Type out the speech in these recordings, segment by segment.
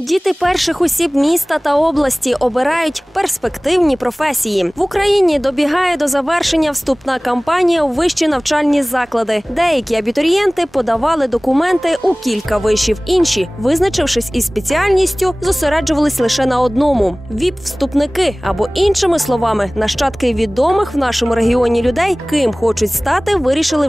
Діти перших осіб міста та області обирають перспективні професії. В Україні добігає до завершення вступна кампанія у вищі навчальні заклади. Деякі абітурієнти подавали документи у кілька вишів. Інші, визначившись із спеціальністю, зосереджувались лише на одному: віп-вступники або іншими словами, нащадки відомих в нашому регіоні людей, ким хочуть стати, вирішили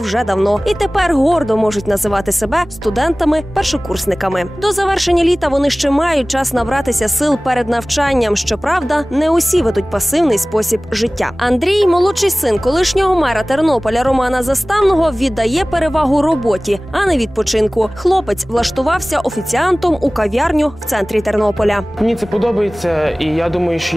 вже давно і тепер гордо можуть називати себе студентами-першокурсниками. До завершення літа вони ще мають час набратися сил перед навчанням. Щоправда, не усі ведуть пасивний спосіб життя. Андрій, молодший син колишнього мера Тернополя Романа Заставного, віддає перевагу роботі, а не відпочинку. Хлопець влаштувався офіціантом у кав'ярню в центрі Тернополя. Мені це подобається, і я думаю, що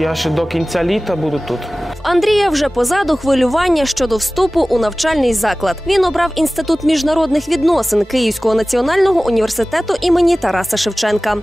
я ще до кінця літа буду тут. Андрія вже позаду хвилювання щодо вступу у навчальний заклад. Він обрав інститут міжнародних відносин Київського національного університету імені Тараса Шевченка.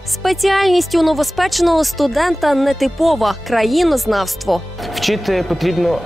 Спеціальність у новоспеченого студента нетипова країнознавство. Вчити потрібно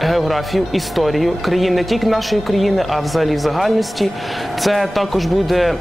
географію, історію країн, не тільки нашої країни, а взагалі в загальності. Це також буде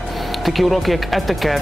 такі уроки, як етикет.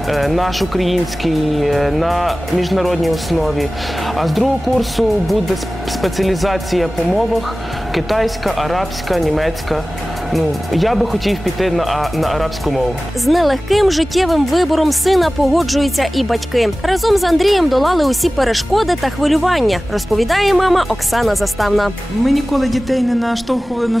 е, Наш український е, на міжнародній основі. А з другого курсу буде спеціалізація по мовах: китайська, арабська, німецька. Ну я би хотів піти на, на арабську мову. З нелегким життєвим вибором сина погоджуються і батьки. Разом з Андрієм долали усі перешкоди та хвилювання, розповідає мама Оксана Заставна. Ми ніколи дітей не наштовхували на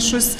щось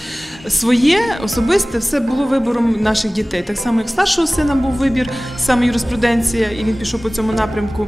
своє, особисте. Все було вибором наших дітей. Так само, як старшого сина був вибір, саме юриспруденція, і він пішов по цьому напрямку.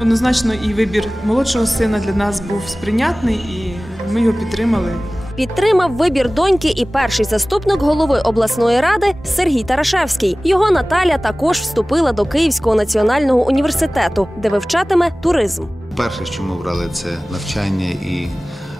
Однозначно, і вибір молодшого сина для нас був сприйнятний, і ми його підтримали. Підтримав вибір доньки і перший заступник голови обласної ради Сергій Тарашевський. Його Наталя також вступила до Київського національного університету, де вивчатиме туризм. Перше, що ми обрали, це навчання і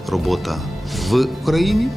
робота в Україні.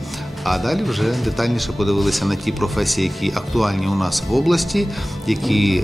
А далі вже детальніше подивилися на ті професії, які актуальні у нас в області, які е,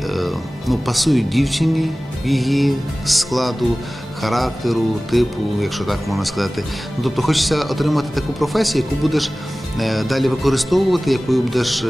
ну, пасують дівчині її складу, характеру, типу, якщо так можна сказати. Ну, тобто хочеться отримати таку професію, яку будеш е, далі використовувати, якою будеш е,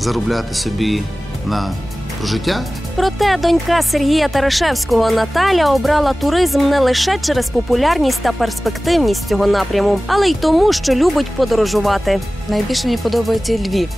заробляти собі на прожиття. Проте донька Сергія Тарашевського Наталя обрала туризм не лише через популярність та перспективність цього напряму, але й тому, що любить подорожувати. Найбільше мені подобається Львів.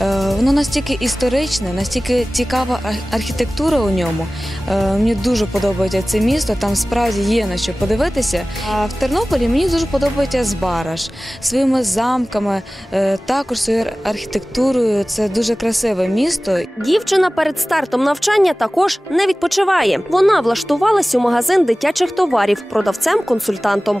Е, Воно настільки історичне, настільки цікава архітектура у ньому. Е, Мені дуже подобається це місто, там справді є на що подивитися. А в Тернополі мені дуже подобається Збараж своїми замками, е, також своєю архітектурою. Це дуже красиве місто. Дівчина перед стартом навчання також не відпочиває. Вона влаштувалась у магазин дитячих товарів продавцем-консультантом.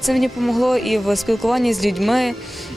Це мені допомогло і в спілкуванні з людьми.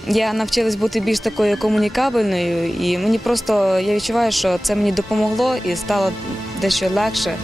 Я навчилась бути більш такою комунікабельною, і мені просто я відчуваю, що це мені допомогло і стало дещо легше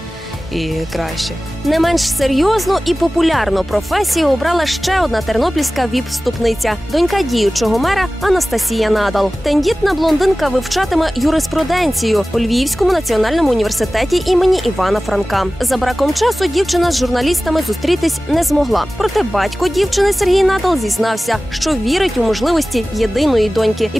і краще. Не менш серйозно і популярно професію обрала ще одна тернопільська віп-вступниця, донька діючого мера Анастасія Надал. Тендітна блондинка вивчатиме юриспруденцію у Львівському національному університеті імені Івана Франка. За браком часу дівчина з журналістами зустрітись не змогла. Проте батько дівчини Сергій Надал зізнався, що вірить у можливості єдиної доньки і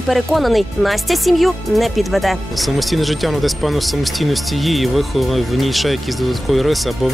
переконаний, Настя сім'ю не підведе. Самостійне життя воно десь певно самостійності її і виховує в ній ще якісь додаткові риси або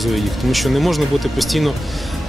викристалізує їх, тому що не можна бути постійно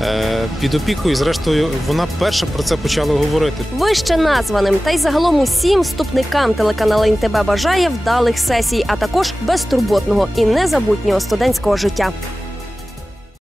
е, під опікою. І зрештою, вона перша про це почала говорити. Вище названим та й загалом усім вступникам телеканалу НТБ бажає вдалих сесій, а також безтурботного і незабутнього студентського життя.